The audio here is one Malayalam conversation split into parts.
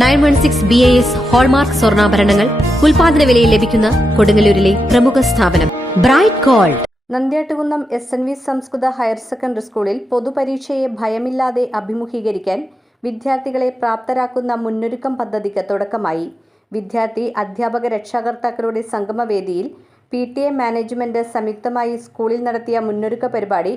Nine one six B A S hallmark സ്വർണാഭരണങ്ങൾ ഉൽപാദന വിലയിൽ ലഭിക്കുന്ന കൊടുങ്ങല്ലൂരിലെ പ്രമുഖ സ്ഥാപനം. Bright gold. Nandyattukunnam S N V സംസ്കൃത ഹയർ സെക്കൻഡറി സ്കൂളിൽ പൊതുപരീക്ഷയെ ഭയമില്ലാതെ അഭിമുഖീകരിക്കാൻ വിദ്യാർത്ഥികളെ പ്രാപ്തരാക്കുന്ന മുന്നൊരുക്കം പദ്ധതിക്ക് തുടക്കമായി. വിദ്യാർത്ഥി അധ്യാപക രക്ഷാകർത്താക്കളുടെ സംഗമവേദിയിൽ പി ടി എ മാനേജ്മെന്റ് സംയുക്തമായി സ്കൂളിൽ നടത്തിയ മുന്നൊരുക്ക പരിപാടി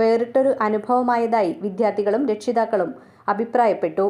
വേറിട്ടൊരു അനുഭവമായതായി വിദ്യാർത്ഥികളും രക്ഷിതാക്കളും അഭിപ്രായപ്പെട്ടു.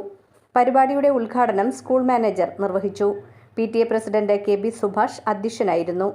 പരിപാടിയുടെ ഉദ്ഘാടനം സ്കൂൾ മാനേജർ നിർവഹിച്ചു. P T A president K B Subhash അധ്യക്ഷനായിരുന്നു.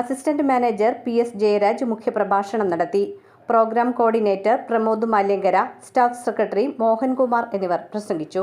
Assistant manager P S Jayaraj മുഖ്യപ്രഭാഷണം നടത്തി. Program coordinator Pramod Malyankara staff secretary Mohankumar എന്നിവർ പ്രസംഗിച്ചു.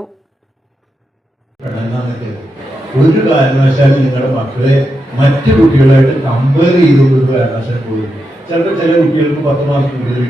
ഒരു കാരണവശാലും നിങ്ങളുടെ മക്കളെ മറ്റു കുട്ടികളായിട്ട് കമ്പയർ ചെയ്തുകൊണ്ട് കാരണവശാലും പോലും ചിലപ്പോൾ ചില കുട്ടികൾക്ക് പത്ത് മാർക്ക് കൂടുതൽ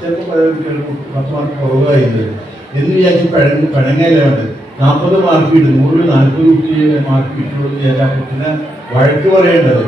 ചിലപ്പോൾ പല കുട്ടികൾക്ക് പത്ത് മാർക്ക് കുറവായിരുന്നത് എന്ന് വിചാരിച്ച് പഴങ്ങ പിണങ്ങയില്ല വേണ്ടത്? നാൽപ്പത് മാർക്ക് കിട്ടും നൂറിൽ നാൽപ്പത് കുട്ടിയെ മാർക്ക് കിട്ടുള്ളൂ എന്ന് വിചാരിച്ചാൽ കുട്ടിനെ വഴക്ക് പറയേണ്ടത്?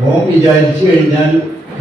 മോൻ വിചാരിച്ചു കഴിഞ്ഞാൽ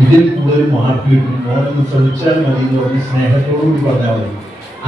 ഇതിൽ കൂടുതൽ മാർക്ക് കിട്ടും. മോനൊന്ന് ശ്രമിച്ചാൽ മതി എന്ന് പറഞ്ഞ് സ്നേഹത്തോടു കൂടി പറഞ്ഞാൽ മതി.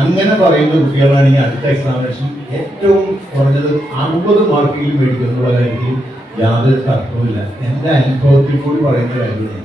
അങ്ങനെ പറയുന്ന കുട്ടികളാണെങ്കിൽ അടുത്ത എക്സാമിനേഷൻ ഏറ്റവും കുറഞ്ഞത് അമ്പത് മാർക്കെങ്കിലും മേടിക്കും എന്നുള്ള കാര്യത്തിൽ യാതൊരു തർക്കവുമില്ല എന്റെ അനുഭവത്തിൽ കൂടി പറയുന്ന കാര്യമാണ്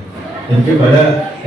എനിക്ക് പല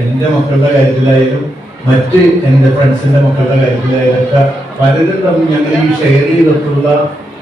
എന്റെ മക്കളുടെ കാര്യത്തിലായാലും മറ്റ് എന്റെ ഫ്രണ്ട്സിന്റെ മക്കളുടെ കാര്യത്തിലായാലൊക്കെ പലരും തമ്മിൽ ഞങ്ങൾ ഈ ഷെയർ ചെയ്തിട്ടുള്ള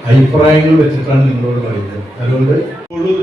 അഭിപ്രായങ്ങൾ വെച്ചിട്ടാണ് നിങ്ങളോട് പറയുന്നത്. അതുകൊണ്ട്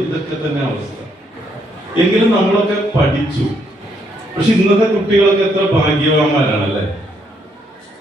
ഇതൊക്കെ തന്നെ അവസ്ഥ. എങ്കിലും നമ്മളൊക്കെ പഠിച്ചു. പക്ഷെ ഇന്നത്തെ കുട്ടികളൊക്കെ എത്ര ഭാഗ്യവാന്മാരാണല്ലേ?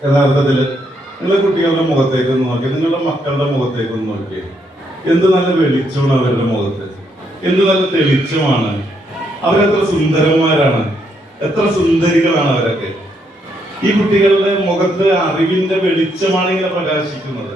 യഥാർത്ഥത്തിൽ നിങ്ങളുടെ കുട്ടികളുടെ മുഖത്തേക്ക് നോക്കി നിങ്ങളുടെ മക്കളുടെ മുഖത്തേക്ക് നോക്കി. എന്ത് നല്ല വെളിച്ചമാണ് അവരുടെ മുഖത്ത്? എന്ത് നല്ല തെളിച്ചമാണ്? അവരെത്ര സുന്ദരന്മാരാണ്? എത്ര സുന്ദരികളാണ് അവരൊക്കെ? ഈ കുട്ടികളുടെ മുഖത്ത് അറിവിന്റെ വെളിച്ചമാണ് ഇങ്ങനെ പ്രകാശിക്കുന്നത്.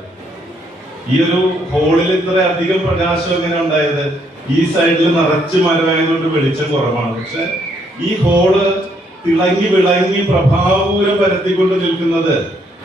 ഈ ഒരു ഹോളിൽ ഇത്ര അധികം പ്രകാശം എങ്ങനെ ഉണ്ടായത് ഈ സൈഡിൽ നിറച്ച് മരമായതുകൊണ്ട് വെളിച്ചം കുറവാണ്. പക്ഷെ ഈ ഹോൾ തിളങ്ങി വിളങ്ങി പ്രഭാപൂരം പരത്തിക്കൊണ്ട് നിൽക്കുന്നത്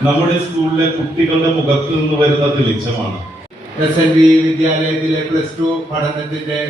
നമ്മുടെ സ്കൂളിലെ കുട്ടികളുടെ മുഖത്ത് നിന്ന് വരുന്ന തെളിച്ചമാണ്. എസ് എൻ വി വിദ്യാലയത്തിലെ പ്ലസ് ടു പഠനത്തിന്റെ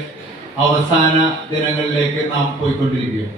അവസാന ദിനങ്ങളിലേക്ക് നാം പോയിക്കൊണ്ടിരിക്കുകയാണ്.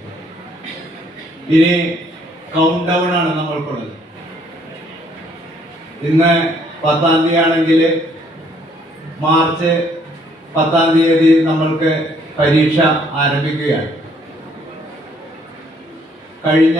ഇനി കൗണ്ട് ഡൗൺ ആണ് നമ്മൾക്കുള്ളത്. ഇന്ന് പത്താം തീയതി ആണെങ്കിൽ മാർച്ച് പത്താം തീയതി നമ്മൾക്ക് പരീക്ഷ ആരംഭിക്കുകയാണ്. കഴിഞ്ഞ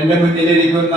എന്റെ മുന്നിലിരിക്കുന്ന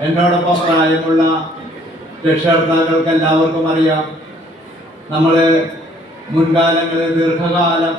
എന്നോടൊപ്പം പ്രായമുള്ള രക്ഷകർത്താക്കൾക്ക് എല്ലാവർക്കും അറിയാം. നമ്മൾ മുൻകാലങ്ങളിൽ ദീർഘകാലം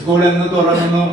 സ്കൂളിൽ നിന്ന് തുറന്നു.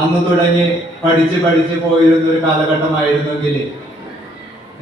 അന്ന് തുടങ്ങി പഠിച്ച് പഠിച്ച് പോയിരുന്ന ഒരു കാലഘട്ടമായിരുന്നെങ്കിൽ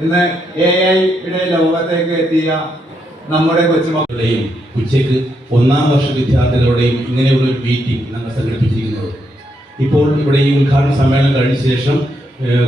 ഇന്ന് എ ഐയുടെ ലോകത്തേക്ക് എത്തിയ നമ്മുടെ കൊച്ചുമക്കളുടെയും ഉച്ചയ്ക്ക് ഒന്നാം വർഷ വിദ്യാർത്ഥികളുടെയും ഇങ്ങനെയുള്ള ഒരു മീറ്റിംഗ് ഞങ്ങൾ സംഘടിപ്പിച്ചിരിക്കുന്നത്. ഇപ്പോൾ ഇവിടെ ഈ ഉദ്ഘാടന സമ്മേളനം കഴിഞ്ഞ ശേഷം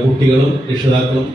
കുട്ടികളും രക്ഷിതാക്കളും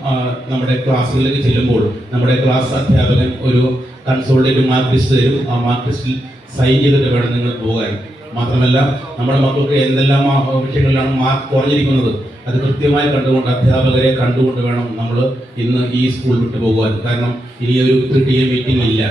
നമ്മുടെ ക്ലാസ്സുകളിലേക്ക് ചെല്ലുമ്പോൾ നമ്മുടെ ക്ലാസ് അധ്യാപകൻ ഒരു കൺസോൾട്ടേറ്റ് മാർക്ക് ലിസ്റ്റ് തരും. ആ മാർക്ക് ലിസ്റ്റിൽ സൈൻ ചെയ്തിട്ട് വേണം നിങ്ങൾ പോകാൻ. മാത്രമല്ല നമ്മുടെ മക്കൾക്ക് എന്തെല്ലാം വിഷയങ്ങളിലാണ് മാർക്ക് കുറഞ്ഞിരിക്കുന്നത് അത് കൃത്യമായി കണ്ടുകൊണ്ട് അധ്യാപകരെ കണ്ടുകൊണ്ട് വേണം നമ്മൾ ഇന്ന് ഈ സ്കൂൾ വിട്ടു പോകുവാൻ. കാരണം ഇനി ഒരു ടി മീറ്റിംഗ് ഇല്ല.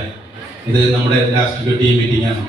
ഇത് നമ്മുടെ ലാസ്റ്റ് ടി മീറ്റിംഗ് ആണ്.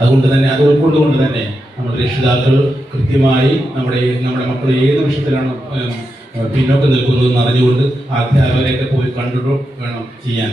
അതുകൊണ്ട് തന്നെ അത് ഉൾക്കൊണ്ടുകൊണ്ട് തന്നെ നമ്മുടെ രക്ഷിതാക്കൾ കൃത്യമായി നമ്മുടെ നമ്മുടെ മക്കൾ ഏത് വിഷയത്തിലാണ് പിന്നോക്കം നിൽക്കുന്നതെന്ന് അറിഞ്ഞുകൊണ്ട് അധ്യാപകരെയൊക്കെ പോയി കണ്ടിട്ട് വേണം ചെയ്യാൻ.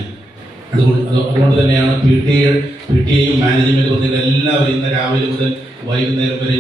അതുകൊണ്ട് അത് അതുകൊണ്ട് തന്നെയാണ് P T A P T എയും മാനേജ്മെന്റ് പറഞ്ഞ എല്ലാവരും ഇന്ന് രാവിലെ മുതൽ വൈകുന്നേരം വരെ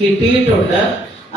കിട്ടിയിട്ടുണ്ട്.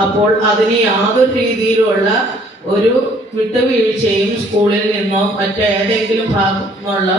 അപ്പോൾ അതിന് യാതൊരു രീതിയിലുള്ള ഒരു വിട്ടുവീഴ്ചയും സ്കൂളിൽ നിന്നോ മറ്റേതെങ്കിലും ഭാഗത്തു നിന്നുള്ള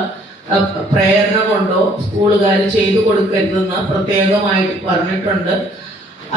പ്രേരണ കൊണ്ടോ സ്കൂളുകാർ ചെയ്തു കൊടുക്കരുതെന്ന് പ്രത്യേകമായിട്ട് പറഞ്ഞിട്ടുണ്ട്.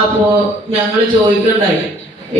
അപ്പോൾ ഞങ്ങൾ ചോദിക്കണ്ടായി.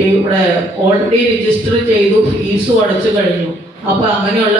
ഇവിടെ ഓൾറെഡി രജിസ്റ്റർ ചെയ്തു ഫീസും അടച്ചു കഴിഞ്ഞു. അപ്പോൾ അങ്ങനെയുള്ള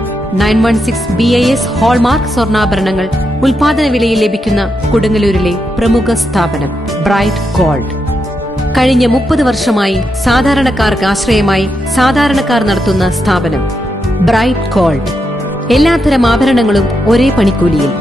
Nine one six B I S hallmark സ്വർണാഭരണങ്ങൾ ഉൽപാദന വിലയിൽ ലഭിക്കുന്ന കൊടുങ്ങല്ലൂരിലെ പ്രമുഖ സ്ഥാപനം ബ്രൈറ്റ് ഗോൾഡ്. കഴിഞ്ഞ മുപ്പത് വർഷമായി സാധാരണക്കാർക്ക് ആശ്രയമായി സാധാരണക്കാർ നടത്തുന്ന സ്ഥാപനം ബ്രൈറ്റ് ഗോൾഡ്. എല്ലാത്തരം ആഭരണങ്ങളും ഒരേ പണിക്കൂലിയിൽ.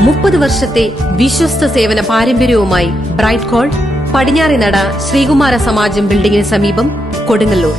മുപ്പത് വർഷത്തെ വിശ്വസ്ത സേവന പാരമ്പര്യവുമായി ബ്രൈറ്റ് ഗോൾഡ് പടിഞ്ഞാറിനട ശ്രീകുമാര സമാജം ബിൽഡിംഗിന് സമീപം കൊടുങ്ങല്ലൂർ.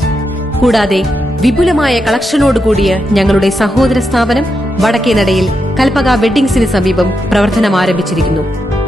കൂടാതെ വിപുലമായ കളക്ഷനോട് കൂടിയ ഞങ്ങളുടെ സഹോദര സ്ഥാപനം വടക്കേനടയിൽ കൽപ്പക വെഡ്ഡിംഗ്സിന് സമീപം പ്രവർത്തനം ആരംഭിച്ചിരിക്കുന്നു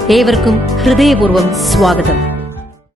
ഏവർക്കും ഹൃദയപൂർവം സ്വാഗതം.